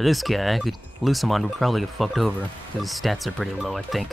For this guy, I could Lucemon would probably get fucked over, because his stats are pretty low, I think.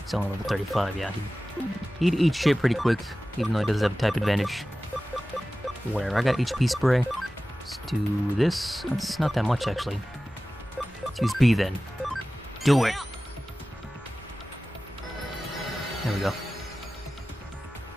He's only level 35, yeah. He'd, he'd eat shit pretty quick, even though he does have a type advantage. Whatever, I got HP spray. Let's do this. That's not that much, actually. Let's use B then. Do it! There we go.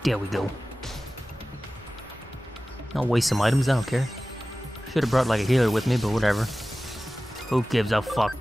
There we go. I'll waste some items, I don't care. Should have brought like a healer with me, but whatever. Who gives a fuck?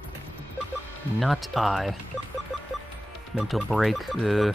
Not I. Mental break, uh...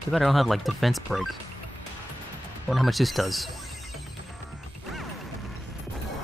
Too bad I don't have like defense break. Wonder how much this does.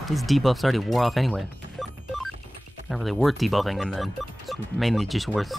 These debuffs already wore off anyway. Not really worth debuffing them then. It's mainly just worth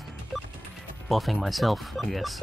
buffing myself, I guess.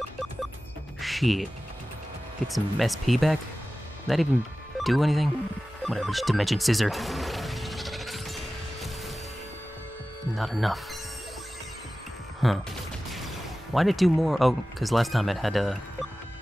Shit. Get some SP back? Did that even do anything? Whatever, just Dimension Scissor. Not enough. Huh. Why did it do more? Oh, because last time it had a...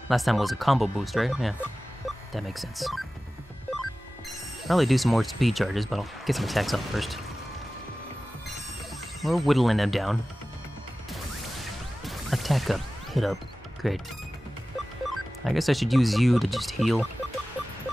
Last time was a combo boost, right? Yeah. That makes sense. Probably do some more speed charges, but I'll get some attacks off first. We're whittling them down. Attack up, hit up. Great. I guess I should use you to just heal.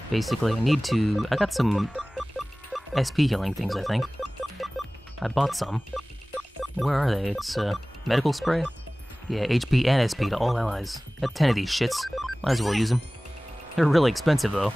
Basically, I need to... I got some SP healing things, I think. I bought some. Where are they? It's, uh, medical spray? Yeah, HP and SP to all allies. Got 10 of these shits. Might as well use them. They're really expensive, though.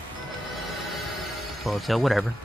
But, uh, whatever.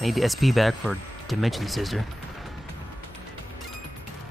I need the SP back for Dimension Scissor.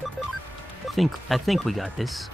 I think, I think we got this.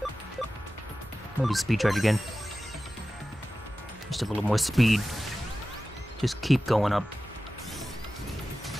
Me speed charge again. Just a little more speed. Just keep going up.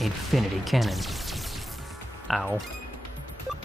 Infinity cannon. Ow.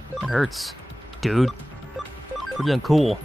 That hurts. Dude. Pretty uncool.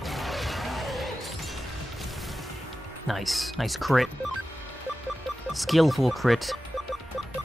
Nice. Nice crit. Skillful crit.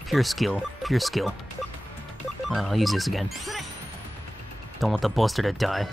Pure skill. Pure skill. Uh, I'll use this again. Don't want the Buster to die.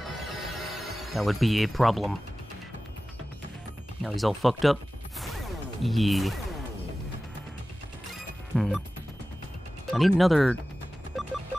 That would be a problem. Now he's all fucked up. Yeah. Hmm. I need another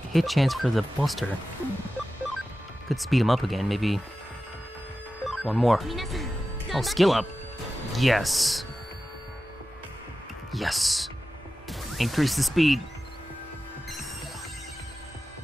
hit chance for the Buster. Could speed him up again, maybe one more. Oh, skill up. Yes. Yes. Increase the speed.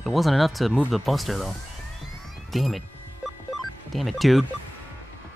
It wasn't enough to move the Buster, though. Damn it. Damn it, dude.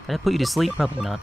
Did I put you to sleep? Probably not.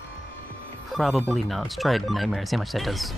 Probably not. Let's try Nightmare, see how much that does.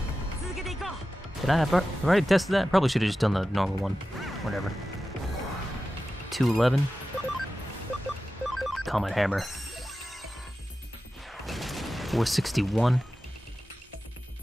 Did I have, already tested that? Probably should have just done the normal one. Whatever. 211. Comet Hammer. 461.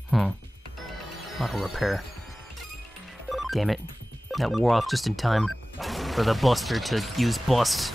Hmm. Auto repair. Damn it. That wore off just in time for the Buster to use Bust.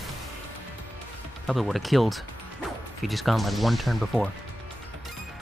Probably would have killed if he'd just gone like one turn before.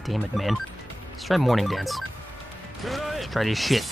Damn it, man. Let's try Morning Dance. Try this shit.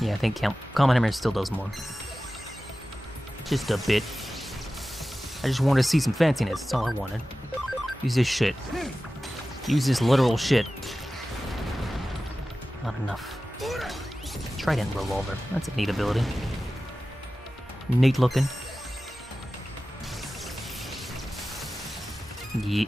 Yeah, I think Cam Comet Hammer still does more. Just a bit. I just wanted to see some fanciness, that's all I wanted. Use this shit. Use this literal shit. Not enough. Trident Revolver. That's a neat ability. Neat looking. Yeah.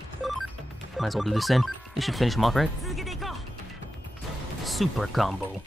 Might as well do this then. This should finish him off, right? Super combo.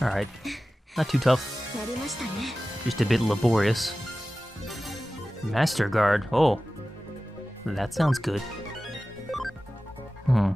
Alright. Not too tough. Just a bit laborious. Master Guard. Oh. That sounds good. Hmm.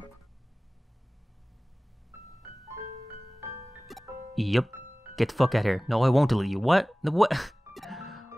Yep. Get the fuck out here. No, I won't delete you. What? What?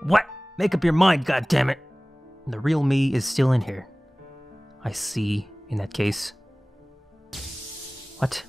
What? Make up your mind, God damn it! The real me is still in here. I see, in that case. What?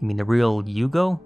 You mean the real Yugo?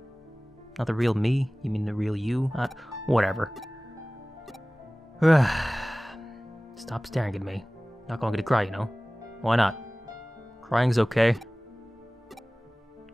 Not the real me? You mean the real you? Uh, whatever. Stop staring at me. Not going to cry, you know. Why not? Crying's okay.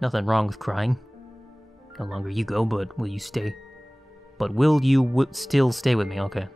Nothing wrong with crying. No longer you go, but will you stay? But will you still stay with me? Okay.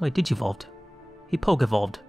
Oh, he Digivolved. He Poke Evolved.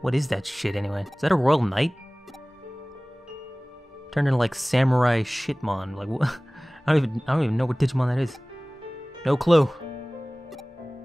What is that shit anyway? Is that a Royal Knight? Turned into like Samurai Shitmon. Like what? I don't even I don't even know what Digimon that is. No clue.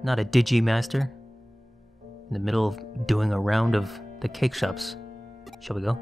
Not a Digimaster. In the middle of doing a round of the cake shops. Shall we go?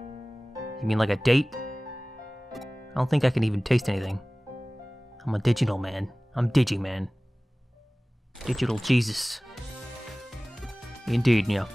You mean like a date? I don't think I can even taste anything. I'm a digital man. I'm Digiman. Digital Jesus. Indeed, yeah.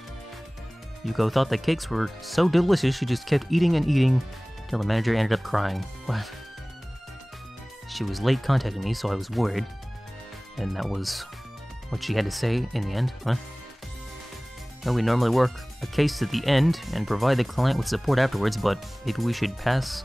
Yuko thought the cakes were so delicious she just kept eating and eating till the manager ended up crying. What? She was late contacting me, so I was worried. And that was what she had to say in the end, huh? Well, we normally work a case to the end and provide the client with support afterwards, but maybe we should pass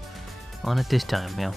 on it this time, yeah.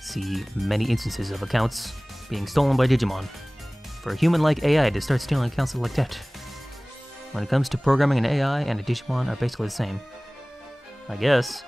See many instances of accounts being stolen by Digimon. For a human-like AI to start stealing accounts like that. When it comes to programming an AI and a Digimon are basically the same. I guess.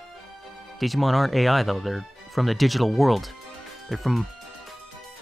Digimon aren't AI though, they're from the digital world. They're from...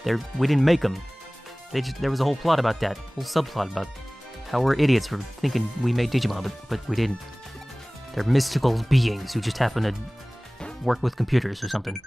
They're... we didn't make them. They just, there was a whole plot about that, whole subplot about how we're idiots for thinking we made Digimon, but, but we didn't. They're mystical beings who just happen to work with computers or something.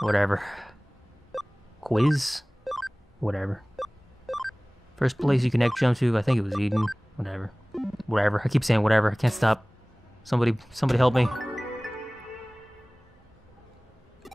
Whatever. Quiz? Whatever. First place you can next jump to, I think it was Eden. Whatever. Whatever. I keep saying whatever. I can't stop. Somebody, somebody help me.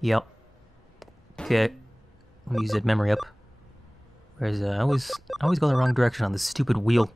Yep. Okay. Let me use that memory up. Where's uh, I always I always go the wrong direction on this stupid wheel.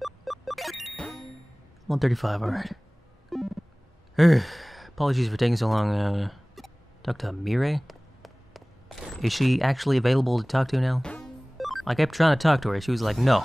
135, alright. Apologies for taking so long. Uh, talk to Mirei? Is she actually available to talk to now? I kept trying to talk to her. She was like, no.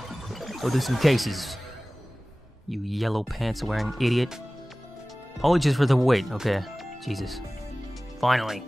Go do some cases. You yellow pants wearing idiot. Apologies for the wait. Okay. Jesus. Finally.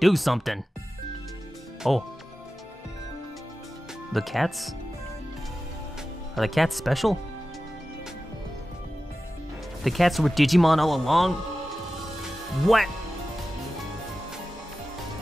Do something. Oh. The cats? Are the cats special? The cats were Digimon all along? What?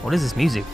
What is this music?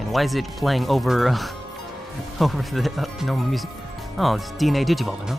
And why is it playing over uh, over the uh, normal music? Oh, it's DNA Digivolving, huh?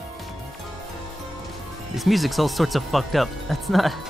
This music's all sorts of fucked up. That's not...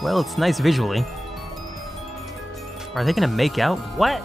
Well, it's nice visually. Are they gonna make out? What?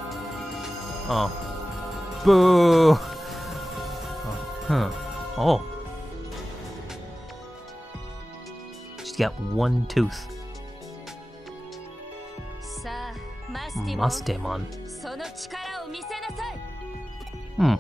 Oh. Boo! Oh, huh. Oh. She's got one tooth. Mastemon. Hmm.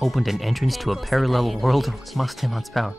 Opened an entrance to a parallel world with Mastemon's power.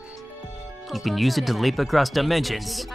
You can use it to leap across dimensions.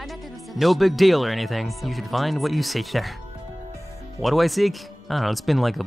No big deal or anything. You should find what you seek there. What do I seek? I don't know, it's been like a...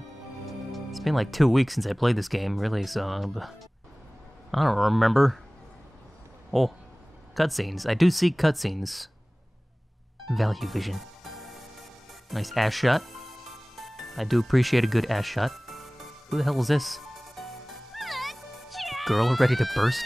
It's been like two weeks since I played this game, really, so... I don't remember. Oh, cutscenes. I do see cutscenes. Value vision. Nice ass shot. I do appreciate a good ass shot. Who the hell is this? Girl ready to burst?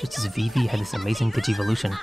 Just as Vivi had this amazing Digivolution.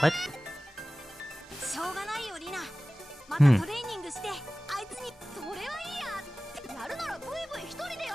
What? Hmm.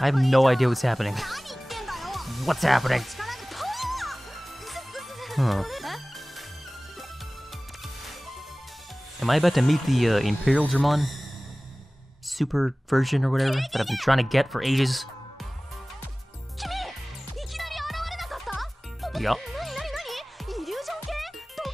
I have no idea what's happening. what's happening? Huh. Am I about to meet the uh, Imperial Dramon? Super version or whatever that I've been trying to get for ages? Yup.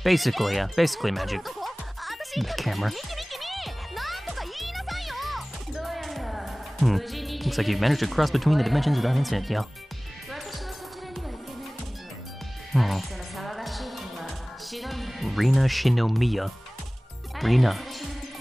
Basically, yeah. Basically magic. The camera. Hmm. Looks like you've managed to cross between the dimensions without incident, yeah. Hmm. Rina Shinomiya. Rina.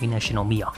Rina Shinomiya.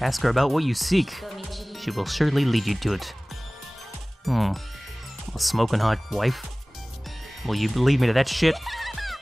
Ask her about what you seek. She will surely lead you to it. Hmm. A smoking hot wife? Will you lead me to that shit?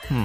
Hmm.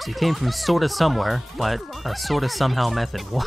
So you came from sorta somewhere, but a sorta somehow method. What?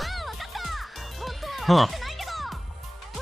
Huh.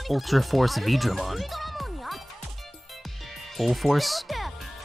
Ultra Force Veedramon. Ul Force?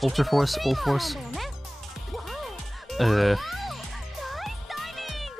Ultra Force? Ul Force? Uh.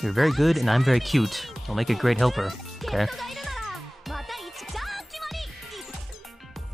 You're very good and I'm very cute. I'll make a great helper. Okay.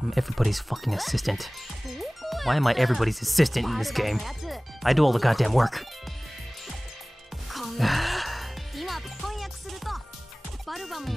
I'm everybody's fucking assistant. Why am I everybody's assistant in this game? I do all the goddamn work.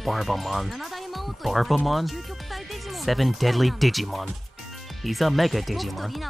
Barbamon. Barbamon? Seven deadly Digimon. He's a Mega Digimon.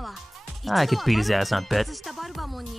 I could beat his ass on bet.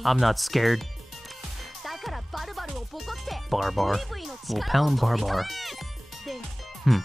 I'm not scared. Barbar. We'll pound Barbar. Hmm.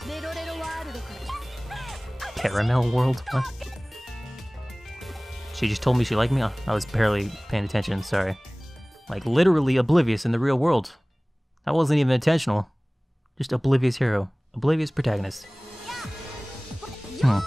Caramel World? What? She just told me she liked me? I was barely paying attention, sorry. Like, literally oblivious in the real world. That wasn't even intentional. Just oblivious hero. Oblivious protagonist. Hmm.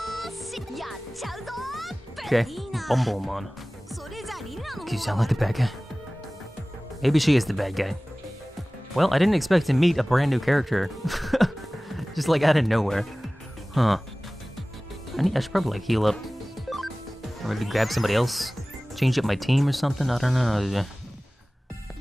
Okay, Bumblemon. Do you sound like the bad guy? Maybe she is the bad guy. Well, I didn't expect to meet a brand new character. Just like out of nowhere. Huh. I, need, I should probably like heal up. Or maybe grab somebody else. Change up my team or something, I don't know.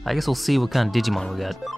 I guess we'll see what kind of Digimon we got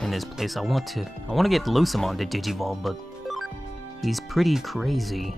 in this place. I want to I want to get Lucemon to Digivolve, but he's pretty crazy.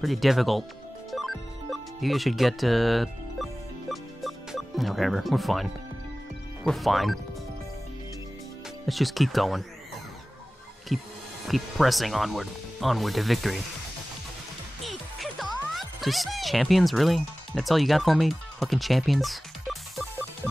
Pretty difficult. Maybe I should get uh whatever, we're fine. We're fine. Let's just keep going. Keep keep pressing onward. Onward to victory. Just champions, really? That's all you got for me? Fucking champions?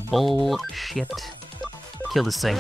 Bullshit. Kill this thing.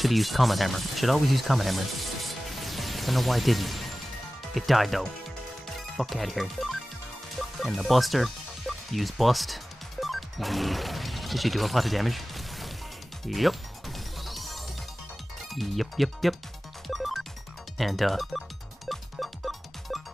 Should have used Comet Hammer. I should always use Comet Hammer. I don't know why I didn't. It died though. Fuck out of here. And the Buster. Use Bust. Yeah. This should do a lot of damage. Yep. Yep, yep, yep. And, uh...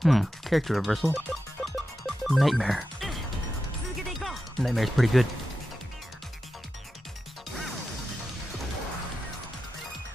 Hmm, character reversal. Nightmare. Nightmare's pretty good.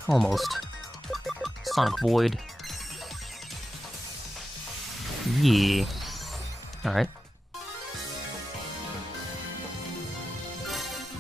Almost. Sonic Void. Yeah. Alright.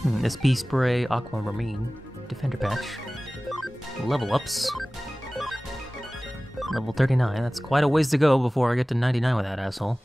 Hmm, SP Spray, Aquamarine, Defender Patch. Level ups. Level 39, that's quite a ways to go before I get to 99 with that asshole.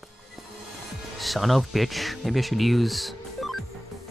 Son of bitch. Maybe I should use...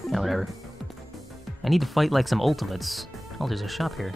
Yeah, whatever. I need to fight like some ultimates. Oh, there's a shop here.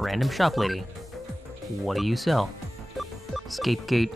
Random shop lady. What do you sell? Scapegoat.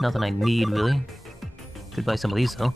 Nothing I need, really. Could buy some of these, though.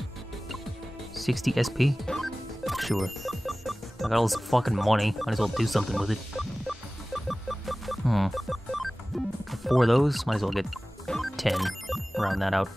60 SP? Sure. I got all this fucking money. Might as well do something with it. Hmm. Four of those. Might as well get 10. Round that out.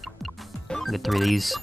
Get three of these.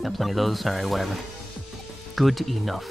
Got plenty of those. Alright, whatever. Good enough.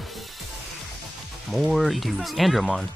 More dudes. Andromon.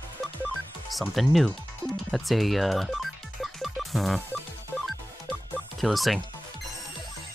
Something new. That's a, uh... Huh. Kill this thing.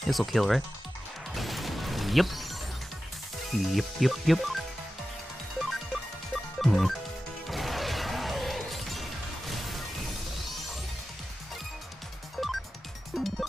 This'll kill, right? Yep. Yep, yep, yep. Hmm.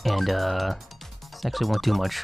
And, uh... This actually won't do much.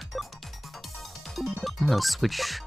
I'm gonna switch...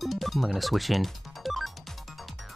Who am I gonna switch in?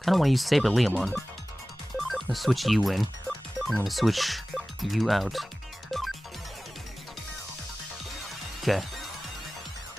Kinda wanna use Saber Leomon. I'm gonna switch you in. I'm gonna switch you out. Okay.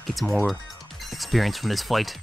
Get some more experience from this fight.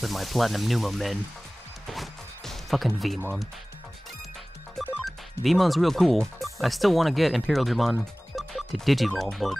With my Platinum Numemon. Fucking Veemon. Veemon's real cool. I still want to get Imperial Dramon to Digivolve, but...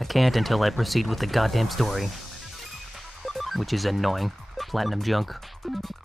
I can't until I proceed with the goddamn story. Which is annoying. Platinum junk.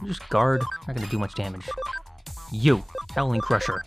Just guard. Not gonna do much damage. You! Howling Crusher.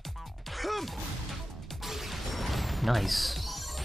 Nice.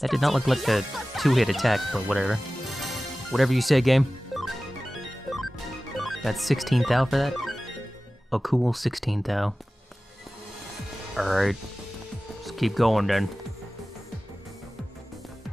That did not look like a two-hit attack, but whatever. Whatever you say, game. Got 16 thou for that? A cool 16 thou. Alright. Let's keep going then.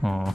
Hmm.